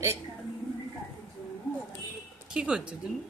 এ কি করছো তুমি